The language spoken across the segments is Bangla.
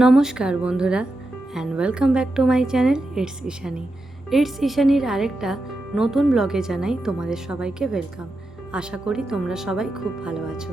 নমস্কার বন্ধুরা and welcome back to my channel it's Ishani it's ইশানির আরেকটা নতুন ব্লগে জানাই তোমাদের সবাইকে ওয়েলকাম আশা করি তোমরা সবাই খুব ভালো আছো।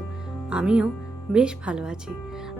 আমিও বেশ ভালো আছি।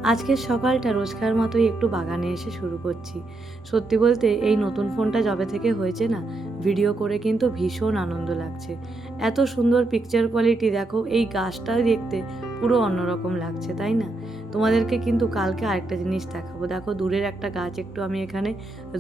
আজকের সকালটা রোজকার মতোই একটু বাগানে এসে শুরু করছি। সত্যি বলতে এই নতুন ফোনটা যবে থেকে হয়েছে না ভিডিও করে কিন্তু ভীষণ আনন্দ লাগছে। এত সুন্দর পিকচার কোয়ালিটি দেখো, এই গাছটা দেখতে পুরো অন্যরকম লাগছে, তাই না? তোমাদেরকে কিন্তু কালকে আরেকটা জিনিস দেখাবো। দেখো, দূরের একটা গাছ একটু আমি এখানে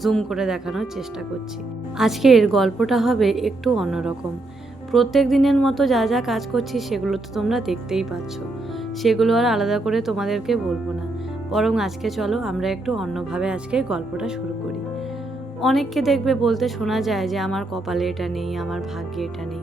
জুম করে দেখানোর চেষ্টা করছি। আজকের গল্পটা হবে একটু অন্যরকম। প্রত্যেক দিনের মতো যা যা কাজ করছি, সেগুলো তো তোমরা দেখতেই পাচ্ছ। সেগুলো আর আলাদা করে তোমাদেরকে বলব না। বরং আজকে চলো, আমরা একটু অন্যভাবে আজকে গল্পটা শুরু করি। অনেককে দেখবে বলতে শোনা যায় যে, আমার কপালে এটা নেই, আমার ভাগ্যে এটা নেই।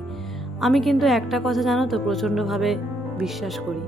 আমি কিন্তু একটা কথা জানো তো, প্রচণ্ডভাবে বিশ্বাস করি।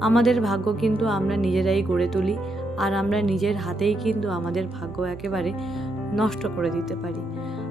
আমাদের ভাগ্য কিন্তু আমরা নিজেরাই গড়ে তুলি আর আমরা নিজের হাতেই কিন্তু আমাদের ভাগ্য একেবারে নষ্ট করে দিতে পারি।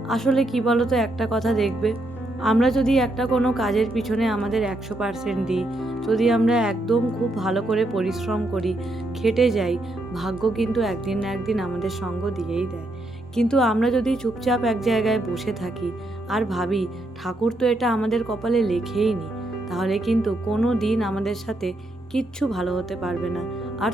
আসলে কি বলো তো একটা কথা দেখবে, আমরা যদি একটা কোনো কাজের পিছনে আমাদের একশো পার্সেন্ট দিই, যদি আমরা একদম খুব ভালো করে পরিশ্রম করি, খেটে যাই, ভাগ্য কিন্তু একদিন না একদিন আমাদের সঙ্গ দিয়েই দেয়। কিন্তু আমরা যদি চুপচাপ এক জায়গায় বসে থাকি আর ভাবি, ঠাকুর তো এটা আমাদের কপালে লেখেই নি তাহলে কিন্তু কোনো দিন আমাদের সাথে কিচ্ছু ভালো হতে পারবে না। আর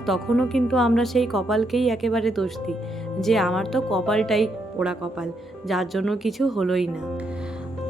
তখনও কিন্তু আমরা সেই কপালকেই একেবারে দোষ দিই, যে আমার তো কপালটাই পোড়া কপাল, যার জন্য কিছু হলোই না।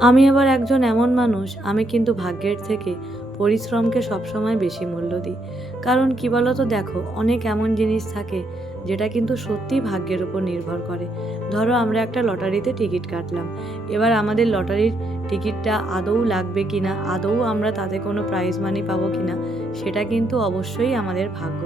আমি আবার একজন এমন মানুষ, আমি কিন্তু ভাগ্যের থেকে পরিশ্রমকে সবসময় বেশি মূল্য দিই। কারণ কি বলো তো দেখো, অনেক এমন জিনিস থাকে, যেটা কিন্তু সত্যিই ভাগ্যের উপর নির্ভর করে। ধরো আমরা একটা লটারিতে টিকিট কাটলাম, এবার আমাদের লটারির টিকিটটা আদৌ লাগবে কি না আদৌ আমরা তাতে কোনো প্রাইজ মানি পাবো কি না সেটা কিন্তু অবশ্যই আমাদের ভাগ্য।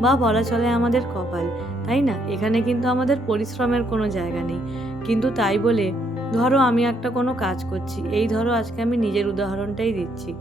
বা বলা চলে আমাদের কপাল, তাই না? এখানে কিন্তু আমাদের পরিশ্রমের কোনো জায়গা নেই। কিন্তু তাই বলে, ধরো আমি একটা কোনো কাজ করছি, এই ধরো আজকে আমি নিজের উদাহরণটাই দিচ্ছি।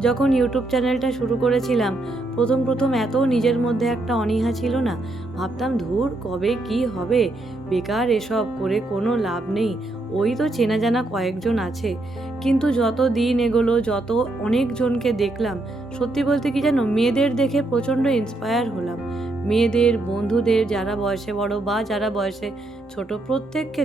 যখন ইউটিউব চ্যানেলটা শুরু করেছিলাম, প্রথম প্রথম এত নিজের মধ্যে একটা অনীহা ছিল না। ভাবতাম, ধুর, কবে কি হবে? বেকার এসব করে কোনো লাভ নেই। ওই তো চেনা জানা কয়েকজন আছে। কিন্তু যত দিন এগোলো, যত অনেকজনকে দেখলাম, সত্যি বলতে কি জানো, মেয়েদের দেখে প্রচণ্ড ইন্সপায়ার হলাম। মেয়েদের, বন্ধুদের, যারা বয়সে বড় বা যারা বয়সে ছোট, প্রত্যেককে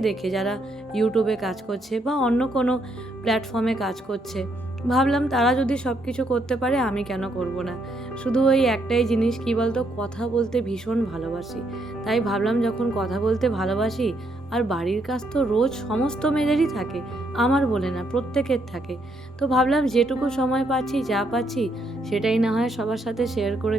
দেখে যারা ইউটিউবে কাজ করছে বা অন্য কোনো প্ল্যাটফর্মে কাজ করছে। ভাবলাম তারা যদি সব কিছু করতে পারে, আমি কেন করব না? শুধু ওই একটাই জিনিস, কি বলতো? কথা বলতে ভীষণ ভালোবাসি। তাই ভাবলাম যখন কথা বলতে ভালোবাসি, আর বাড়ির কাজ তো রোজ সমস্ত মেয়েদেরই থাকে, আমার বলে না, প্রত্যেকের থাকে। তো ভাবলাম যেটুকু সময় পাচ্ছি, যা পাচ্ছি, সেটাই না হয় সবার সাথে শেয়ার করে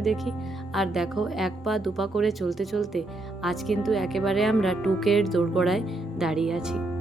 দেখি। আর দেখো, এক পা দুপা করে চলতে চলতে, আজ কিন্তু একেবারে আমরা টুকের দোরগোড়ায় দাঁড়িয়ে আছি।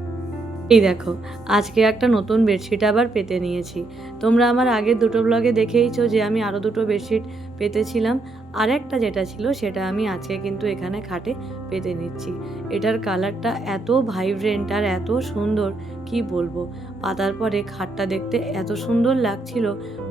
এই দেখো, আজকে একটা নতুন বেডশিট আবার পেতে নিয়েছি। তোমরা আমার আগের দুটো ব্লগে দেখেইছো যে আমি আরও দুটো বেডশিট পেতেছিলাম। আর একটা যেটা ছিল সেটা আমি আজকে কিন্তু এখানে খাটে পেতে নিচ্ছি। এটার কালারটা এত ভাইব্রেন্ট আর এত সুন্দর, কি বলব? পাতার পরে খাটটা দেখতে এত সুন্দর লাগছিল,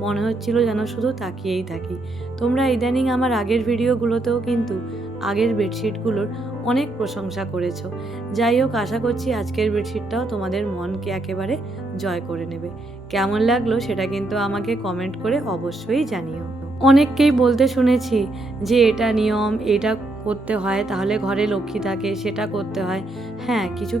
মনে হচ্ছিল যেন শুধু তাকিয়েই থাকি। তোমরা ইদানিং আমার আগের ভিডিওগুলোতেও কিন্তু আগের বেডশিটগুলোর অনেক প্রশংসা করেছ। যাই হোক, আশা করছি আজকের বেডশিটটাও তোমাদের মনকে একেবারে জয় করে নেবে। কেমন লাগল সেটা কিন্তু আমাকে কমেন্ট করে অবশ্যই জানিও। অনেককেই বলতে শুনেছি যে এটা নিয়ম, এটা করতে হয়, তাহলে ঘরে লক্ষ্মী থাকে, সেটা করতে হয়। হ্যাঁ কিছু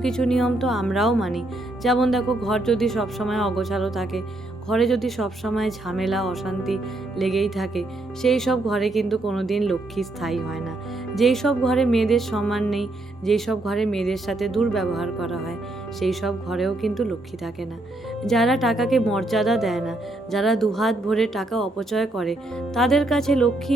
কিছু নিয়ম তো আমরাও মানি। যেমন দেখো, ঘর যদি সবসময় অগোছালো থাকে ঘরে যদি সবসময় ঝামেলা, অশান্তি লেগেই থাকে, সেই সব ঘরে কিন্তু কোনো দিন লক্ষ্মী স্থায়ী হয় না। যেই সব ঘরে মেয়েদের সম্মান নেই, যেই সব ঘরে মেয়েদের সাথে দুর্ব্যবহার করা হয়, সেই সব ঘরেও কিন্তু লক্ষ্মী থাকে না। যারা টাকাকে মর্যাদা দেয় না, যারা দুহাত ভরে টাকা অপচয় করে, তাদের কাছে লক্ষ্মী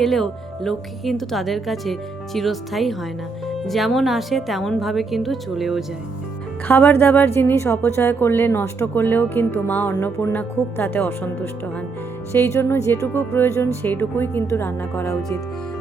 এলেও লক্ষ্মী কিন্তু তাদের কাছে চিরস্থায়ী হয় না। যেমন আসে, তেমনভাবে কিন্তু চলেও যায়। খাবার দাবার জিনিস অপচয় করলে, নষ্ট করলেও কিন্তু মা অন্নপূর্ণা খুব তাতে অসন্তুষ্ট হন। সেই জন্য যেটুকু প্রয়োজন সেইটুকুই কিন্তু রান্না করা উচিত।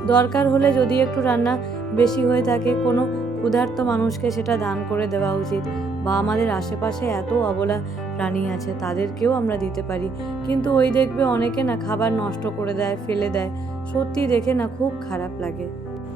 দরকার হলে যদি একটু রান্না বেশি হয়ে থাকে, কোনো ক্ষুধার্ত মানুষকে সেটা দান করে দেওয়া উচিত। বা আমাদের আশেপাশে এত অবলা প্রাণী আছে, তাদেরকেও আমরা দিতে পারি। কিন্তু ওই দেখবে অনেকে না খাবার নষ্ট করে দেয়, ফেলে দেয়। সত্যি দেখে না খুব খারাপ লাগে।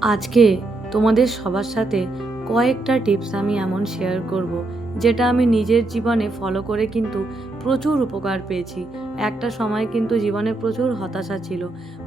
আজকে তোমাদের সবার সাথে কয়েকটা টিপস আমি এমন শেয়ার করব, যেটা আমি নিজের জীবনে ফলো করে কিন্তু প্রচুর উপকার পেয়েছি। একটা সময় কিন্তু জীবনে প্রচুর হতাশা ছিল,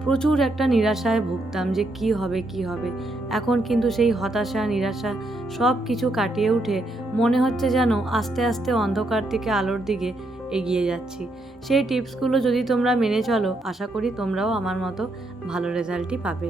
প্রচুর একটা নিরাশায় ভুগতাম যে কি হবে কি হবে। এখন কিন্তু সেই হতাশা, নিরাশা সব কিছু কাটিয়ে উঠে মনে হচ্ছে যেন আস্তে আস্তে অন্ধকার থেকে আলোর দিকে এগিয়ে যাচ্ছি। সেই টিপসগুলো যদি তোমরা মেনে চলো, আশা করি তোমরাও আমার মতো ভালো রেজাল্টই পাবে।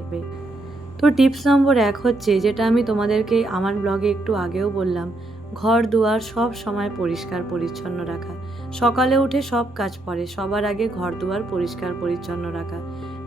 তো টিপস নম্বর এক হচ্ছে, যেটা আমি তোমাদেরকে আমার ব্লগে একটু আগেও বললাম, ঘর, দুয়ার সব সময় পরিষ্কার পরিচ্ছন্ন রাখা। সকালে উঠে সব কাজ পরে, সবার আগে ঘর, দুয়ার পরিষ্কার পরিচ্ছন্ন রাখা।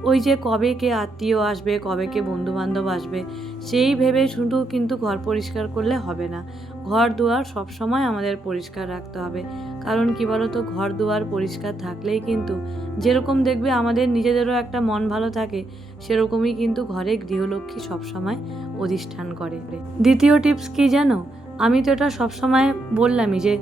ওই যে কবে কে আত্মীয় আসবে, কবে কে বন্ধু বান্ধব আসবে, সেই ভেবে শুধু কিন্তু ঘর পরিষ্কার করলে হবে না। ঘর দুয়ার সব সময় আমাদের পরিষ্কার রাখতে হবে। কারণ কি বলতো, ঘর দুয়ার পরিষ্কার থাকলেই কিন্তু যেরকম দেখবে আমাদের নিজেদেরও একটা মন ভালো থাকে, সেরকমই কিন্তু ঘরে গৃহলক্ষ্মী সবসময় অধিষ্ঠান করে। দ্বিতীয় টিপস কি জানো? আমি তো এটা সবসময় বললামই যে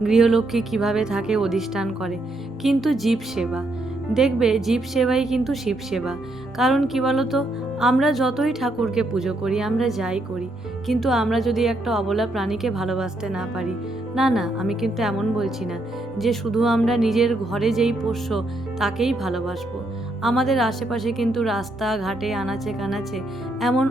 গৃহলক্ষ্মী কীভাবে থাকে, অধিষ্ঠান করে। কিন্তু জীব সেবা। দেখবে জীব সেবাই কিন্তু শিব সেবা। কারণ কি বলতো? আমরা যতই ঠাকুরকে পুজো করি, আমরা যাই করি। কিন্তু আমরা যদি একটা অবলা প্রাণীকে ভালোবাসতে না পারি, না না, আমি কিন্তু এমন বলছি না যে শুধু আমরা নিজের ঘরে যেই পোষ্য, তাকেই ভালোবাসবো। আমাদের আশেপাশে কিন্তু রাস্তা, ঘাটে, আনাচে কানাচে এমন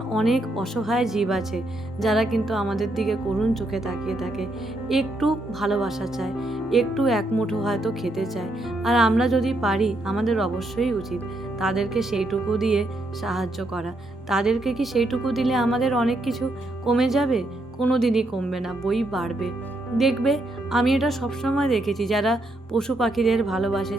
অনেক অসহায় জীব আছে যারা কিন্তু আমাদের দিকে করুণ চোখে তাকিয়ে থাকে। একটু ভালোবাসা চায়, একটু একমুঠো হয়তো খেতে চায়। আর আমরা যদি পারি, আমাদের অবশ্যই উচিত তাদেরকে সেইটুকু দিয়ে সাহায্য করা। তাদেরকে কি সেইটুকু দিলে আমাদের অনেক কিছু কমে যাবে? কোনো দিনই কমবে না, বই বাড়বে। দেখবে, আমি এটা সবসময় দেখেছি। যারা পশু পাখিদের ভালোবাসে,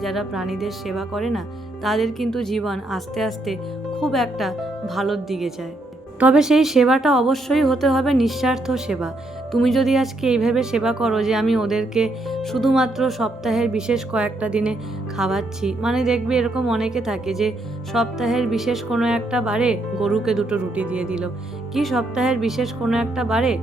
যারা প্রাণীদের সেবা করে না, তাদের কিন্তু জীবন আস্তে আস্তে খুব একটা ভালোর দিকে যায়। তবে সেই সেবাটা অবশ্যই হতে হবে নিঃস্বার্থ সেবা। তুমি যদি আজকে এইভাবে সেবা করো যে আমি ওদেরকে শুধুমাত্র সপ্তাহের বিশেষ কয়েকটা দিনে খাওয়াচ্ছি মানে দেখবে এরকম অনেকে থাকে যে সপ্তাহের বিশেষ কোনো একটা বারে গরুকে দুটো রুটি দিয়ে দিল। কি সপ্তাহের বিশেষ কোনো একটা বারে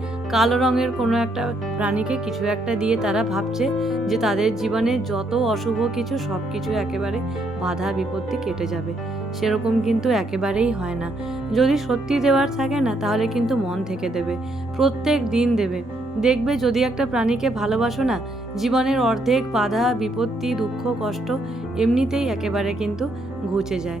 কালো রঙের কোনো একটা প্রাণীকে কিছু একটা দিয়ে তারা ভাবছে যে তাদের জীবনে যত অশুভ কিছু সব কিছু একেবারে বাধা বিপত্তি কেটে যাবে। সেরকম কিন্তু একেবারেই হয় না। যদি সত্যি দেওয়ার থাকে না, তাহলে কিন্তু মন থেকে দেবে। প্রত্যেক দিন দেবে। দেখবে যদি একটা প্রাণীকে ভালোবাসো না, জীবনের অর্ধেক বাধা, বিপত্তি, দুঃখ, কষ্ট এমনিতেই একেবারে কিন্তু ঘুচে যায়।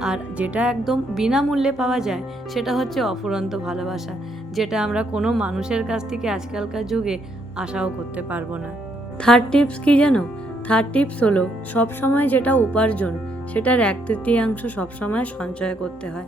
আর যেটা একদম বিনামূল্যে পাওয়া যায়, সেটা হচ্ছে অফুরন্ত ভালোবাসা, যেটা আমরা কোনো মানুষের কাছ থেকে আজকালকার যুগে আশাও করতে পারব না। থার্ড টিপস কি জানো? থার্ড টিপস হলো সবসময় যেটা উপার্জন, সেটার এক তৃতীয়াংশ সবসময় সঞ্চয় করতে হয়।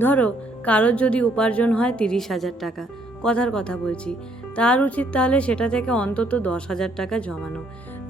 ধরো, কারোর যদি উপার্জন হয় তিরিশ হাজার টাকা, কথার কথা বলছি। তার উচিত তাহলে সেটা থেকে অন্তত দশ হাজার টাকা জমানো।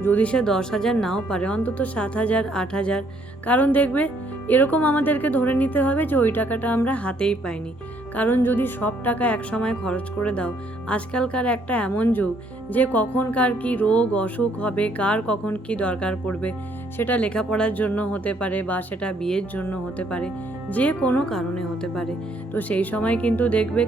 যদি সে দশ হাজার নাও পারে, অন্তত সাত হাজার, আট হাজার। কারণ দেখবে, এরকম আমাদেরকে ধরে নিতে হবে যে ওই টাকাটা আমরা হাতেই পাইনি। কারণ যদি সব টাকা এক সময় খরচ করে দাও, আজকালকার একটা এমন যুগ যে কখন কার কি রোগ, অসুখ হবে, কার কখন কি দরকার পড়বে, সেটা লেখাপড়ার জন্য হতে পারে বা সেটা বিয়ের জন্য হতে পারে, যে কোনো কারণে হতে পারে। তো সেই সময় কিন্তু দেখবে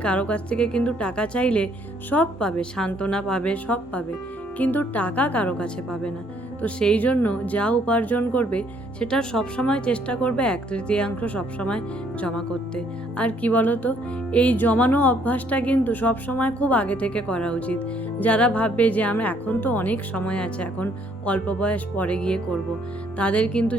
কারও কাছ থেকে কিন্তু টাকা চাইলে সব পাবে, সান্ত্বনা পাবে, সব পাবে, কিন্তু টাকা কারও কাছে পাবে না। তো সেই জন্য যা উপার্জন করবে সেটার সবসময় চেষ্টা করবে এক তৃতীয়াংশ সবসময় জমা করতে। আর কি বলতো, এই জমানো অভ্যাসটা কিন্তু সবসময় খুব আগে থেকে করা উচিত। যারা ভাববে যে আমরা এখন তো অনেক সময় আছে, এখন অল্প বয়স পরে গিয়ে করব। তাদের কিন্তু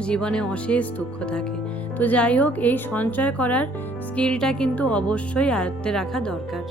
জীবনে অশেষ দুঃখ থাকে। তো যাই হোক, এই সঞ্চয় করার স্কিলটা কিন্তু অবশ্যই আয়ত্তে রাখা দরকার।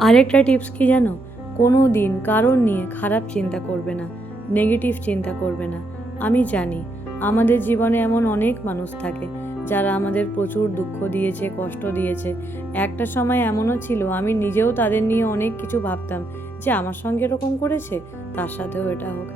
আরেকটা টিপস কি জানো? কোনো দিন কারণ নিয়ে খারাপ চিন্তা করবে না। নেগেটিভ চিন্তা করবে না। আমি জানি, আমাদের জীবনে এমন অনেক মানুষ থাকে, যারা আমাদের প্রচুর দুঃখ দিয়েছে, কষ্ট দিয়েছে। একটা সময় এমনও ছিল, আমি নিজেও তাদের নিয়ে অনেক কিছু ভাবতাম যে আমার সঙ্গে এরকম করেছে, তার সাথেও এটা হোক।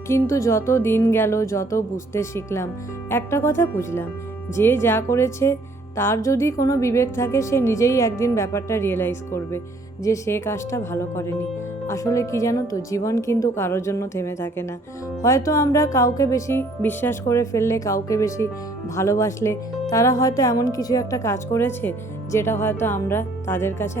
কিন্তু যত দিন গেল, যত বুঝতে শিখলাম, একটা কথা বুঝলাম, যে যা করেছে, তার যদি কোনো বিবেক থাকে, সে নিজেই একদিন ব্যাপারটা রিয়েলাইজ করবে যে সে কাজটা ভালো করেনি। আসলে কি জানো তো, জীবন কিন্তু কারোর জন্য থেমে থাকে না। হয়তো আমরা কাউকে বেশি বিশ্বাস করে ফেললে, কাউকে বেশি ভালোবাসলে, তারা হয়তো এমন কিছু একটা কাজ করেছে, যেটা হয়তো আমরা তাদের কাছে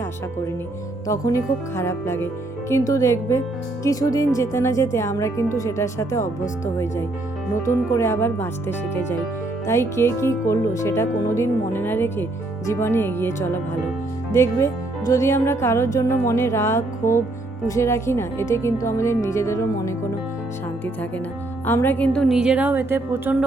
আশা করিনি। তখনই খুব খারাপ লাগে। কিন্তু দেখবে, কিছুদিন যেতে না যেতে আমরা কিন্তু সেটার সাথে অভ্যস্ত হয়ে যাই, নতুন করে আবার বাঁচতে শিখে যাই। তাই কে কী করল সেটা কোনোদিন মনে না রেখে জীবনে এগিয়ে চলা ভালো। দেখবে, যদি আমরা কারোর জন্য মনে রাগ, ক্ষোভ পুষে রাখি না, এতে কিন্তু আমাদের নিজেদেরও মনে কোনো শান্তি থাকে না। আমরা কিন্তু নিজেরাও এতে প্রচণ্ড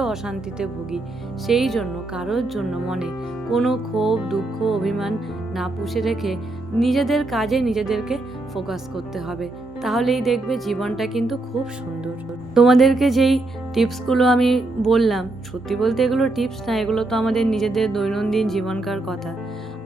অশান্তিতে ভুগি। সেই জন্য, কারোর জন্য মনে কোনো ক্ষোভ, দুঃখ, অভিমান না পুষে রেখে নিজেদের কাজে নিজেদেরকে ফোকাস করতে হবে। তাহলেই দেখবে জীবনটা কিন্তু খুব সুন্দর। তোমাদেরকে যেই টিপসগুলো আমি বললাম, সত্যি বলতে এগুলো টিপস না, এগুলো তো আমাদের নিজেদের দৈনন্দিন জীবনকার কথা।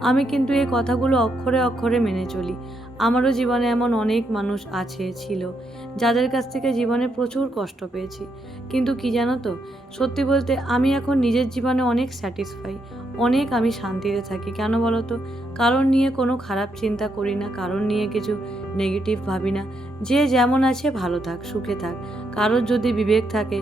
আমি কিন্তু এই কথাগুলো অক্ষরে অক্ষরে মেনে চলি। আমারও জীবনে এমন অনেক মানুষ আছে, ছিল, যাদের কাছ থেকে জীবনে প্রচুর কষ্ট পেয়েছি। কিন্তু কি জানো তো, সত্যি বলতে আমি এখন নিজের জীবনে অনেক স্যাটিসফাই অনেক আমি শান্তিতে থাকি। কেন বলো তো? কারণ নিয়ে কোনো খারাপ চিন্তা করি না, কারণ নিয়ে কিছু নেগেটিভ ভাবি না। যে যেমন আছে ভালো থাক, সুখে থাক। কারোর যদি বিবেক থাকে,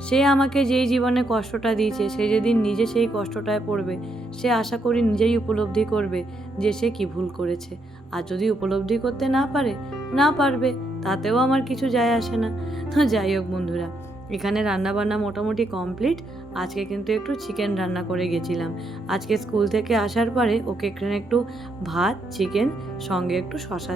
সে আমাকে যেই জীবনে কষ্টটা দিয়েছে, সে যেদিন নিজে সেই কষ্টটায় পড়বে, সে আশা করি নিজেই উপলব্ধি করবে যে সে কি ভুল করেছে। আর যদি উপলব্ধি করতে না পারে, না পারবে, তাতেও আমার কিছু যায় আসে না। তো যাই হোক বন্ধুরা, এখানে রান্নাবান্না মোটামুটি কমপ্লিট আজকে কিন্তু একটু চিকেন রান্না করে গেছিলাম। আজকে স্কুল থেকে আসার পরে ওকে এখানে একটু ভাত চিকেন সঙ্গে একটু শশা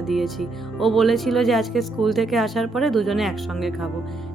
দিয়েছি। ও বলেছিল যে আজকে স্কুল থেকে আসার পরে দুজনে একসঙ্গে খাব।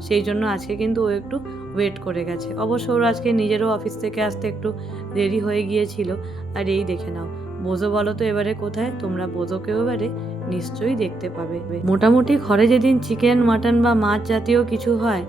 সেই জন্য আজকে কিন্তু ও একটু ওয়েট করে গেছে। অবশ্য ওর আজকে নিজেরও অফিস থেকে আসতে একটু দেরি হয়ে গিয়েছিল। আর এই দেখে নাও, বোঝো বলো তো এবারে কোথায়? তোমরা বোঝোকেও এবারে নিশ্চয়ই দেখতে পাবে। মোটামুটি ঘরে যেদিন চিকেন মাটন বা মাছ জাতীয় কিছু হয়,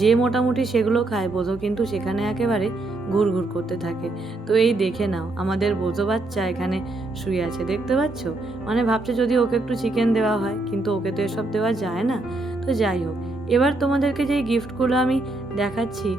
যে মোটামুটি সেগুলো খায়, বোঝো কিন্তু সেখানে একেবারে ঘুর ঘুর করতে থাকে। তো এই দেখে নাও, আমাদের বোঝো বাচ্চা এখানে শুয়ে আছে, দেখতে পাচ্ছ? মানে ভাবছে যদি ওকে একটু চিকেন দেওয়া হয়, কিন্তু ওকে তো এসব দেওয়া যায় না। তো যাই হোক, এবার তোমাদেরকে যে গিফটগুলো আমি দেখাচ্ছি,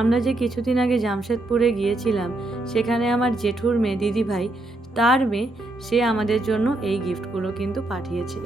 আমরা যে কিছুদিন আগে জামশেদপুরে গিয়েছিলাম, সেখানে আমার জেঠুর মেয়ে দিদি ভাই তার মেয়ে, সে আমাদের জন্য এই গিফটগুলো কিন্তু পাঠিয়েছে।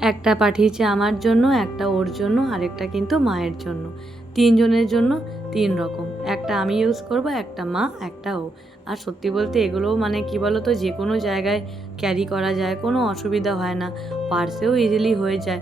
একটা পাঠিয়েছে আমার জন্য, একটা ওর জন্য, আরেকটা কিন্তু মায়ের জন্য। তিনজনের জন্য তিন রকম। একটা আমি ইউজ করব, একটা মা, একটা ও। আর সত্যি বলতে এগুলোও মানে কি বলো তো যে কোনো জায়গায় ক্যারি করা যায়, কোনো অসুবিধা হয় না। পার্সেও ইজিলি হয়ে যায়।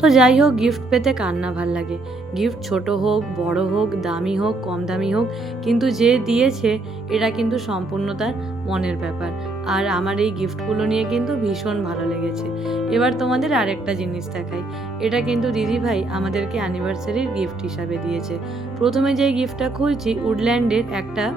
তো যাই হোক গিফট পেতে কার না ভালো লাগে। গিফট ছোট হোক, বড় হোক, দামি হোক, কম দামি হোক, কিন্তু যে দিয়েছে, এটা কিন্তু সম্পূর্ণ তার মনের ব্যাপার। আর আমার এই গিফটগুলো নিয়ে কিন্তু ভীষণ ভালো লেগেছে। এবার তোমাদের আরেকটা জিনিস দেখাই। এটা কিন্তু দিদিভাই আমাদেরকে অ্যানিভার্সারির গিফট হিসাবে দিয়েছে। প্রথমে যে গিফটটা খুলছি উডল্যান্ডের একটা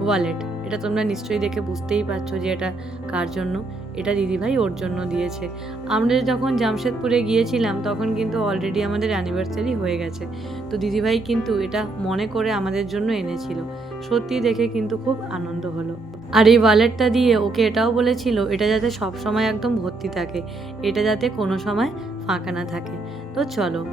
ওয়ালেট এটা তোমরা নিশ্চয়ই দেখে বুঝতেই পারছ যে এটা কার জন্য। এটা দিদিভাই ওর জন্য দিয়েছে। আমরা যখন জামশেদপুরে গিয়েছিলাম, তখন কিন্তু অলরেডি আমাদের অ্যানিভার্সারি হয়ে গেছে। তো দিদিভাই কিন্তু এটা মনে করে আমাদের জন্য এনেছিল। সত্যি দেখে কিন্তু খুব আনন্দ হলো। আর এই ওয়ালেটটা দিয়ে ওকে এটাও বলেছিল, এটা যাতে সব সময় একদম ভর্তি থাকে। এটা যাতে কোনো সময় ফাঁকা না থাকে। তো চলো,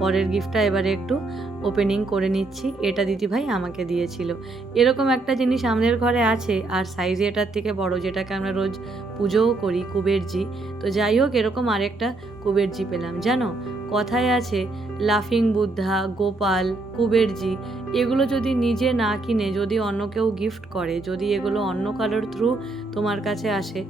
পরের গিফটটা এবারে একটু ওপেনিং করে নিচ্ছি। এটা দিদিভাই আমাকে দিয়েছিল। এরকম একটা জিনিস আমাদের ঘরে আছে, আর সাইজে এটার থেকে বড় যেটাকে আমরা রোজ পুজোও করি, কুবেরজি। তো যাই হোক, এরকম আরেকটা কুবেরজি পেলাম। জানো? কথায় আছে, লাফিং বুদ্ধা, গোপাল, কুবেরজি, এগুলো যদি নিজে না কিনে, যদি অন্য কেউ গিফট করে, যদি এগুলো অন্য কারোর থ্রু তোমার কাছে আসে,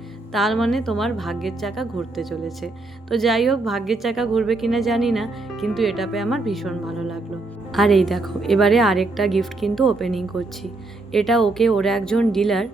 তার মানে তোমার ভাগ্যের চাকা ঘুরতে চলেছে। তো যাই হোক, ভাগ্যের চাকা ঘুরবে কিনা জানি না, কিন্তু এটা পেয়ে আমার ভীষণ ভালো লাগল। আর এই দেখো, এবারে আরেকটা গিফট কিন্তু ওপেনিং করছি। এটা ওকে, ওর একজন ডিলার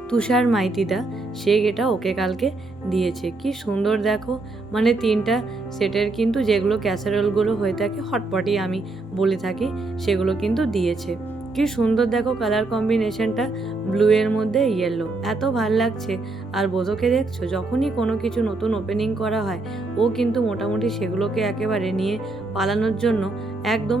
তুষার মাইতিদা সে এটা ওকে কালকে দিয়েছে। কি সুন্দর দেখো। মানে তিনটা সেটের কিন্তু যেগুলো ক্যাসারোলগুলো হয়ে থাকে হটপটই আমি বলে থাকি, সেগুলো কিন্তু দিয়েছে। কি সুন্দর দেখো কালার কম্বিনেশনটা ব্লু এর মধ্যে ইয়েলো এত ভালো লাগছে। আর বোধকে দেখছ, যখনই কোনো কিছু নতুন ওপেনিং করা হয়, ও কিন্তু মোটামুটি সেগুলোকে একেবারে নিয়ে পালানোর জন্য একদম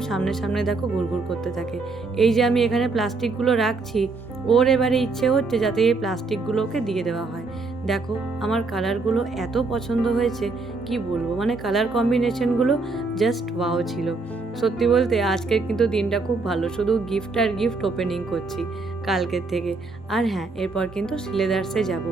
সামনে সামনে দেখো ঘুরঘুর করতে থাকে। এই যে আমি এখানে প্লাস্টিকগুলো রাখছি ওর এবারে ইচ্ছে হচ্ছে যাতে এই প্লাস্টিকগুলোকে দিয়ে দেওয়া হয়। দেখো, আমার কালারগুলো এত পছন্দ হয়েছে, কি বলব? মানে কালার কম্বিনেশনগুলো জাস্ট ওয়াও ছিল। সত্যি বলতে আজকের কিন্তু দিনটা খুব ভালো, শুধু গিফট আর গিফট ওপেনিং করছি কালকের থেকে। আর হ্যাঁ এরপর কিন্তু সিলেদার্সে যাব।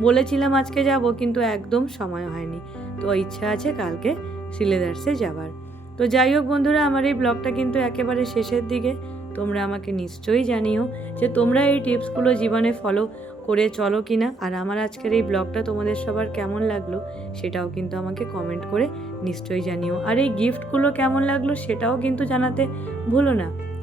বলেছিলাম আজকে যাব, কিন্তু একদম সময় হয়নি। তো ইচ্ছা আছে কালকে সিলেদার্সে যাবার। তো যাই হোক বন্ধুরা, আমার এই ব্লগটা কিন্তু একেবারে শেষের দিকে। তোমরা আমাকে নিশ্চয়ই জানিও যে তোমরা এই টিপসগুলো জীবনে ফলো করে চলো কি না আর আমার আজকের এই ব্লগটা তোমাদের সবার কেমন লাগল সেটাও কিন্তু আমাকে কমেন্ট করে নিশ্চয়ই জানিও। আর এই গিফটগুলো কেমন লাগল সেটাও কিন্তু জানাতে ভুলো না।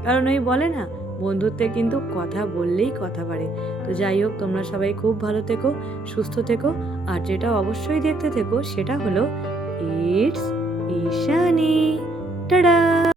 কারণ ওই বলে না, বন্ধুত্বে কিন্তু কথা বললেই কথা বাড়ে। তো যাই হোক, তোমরা সবাই খুব ভালো থেকো, সুস্থ থেকো, আর যেটা অবশ্যই দেখতে থেকো সেটা হলো ইটস ঈশানি। টাডা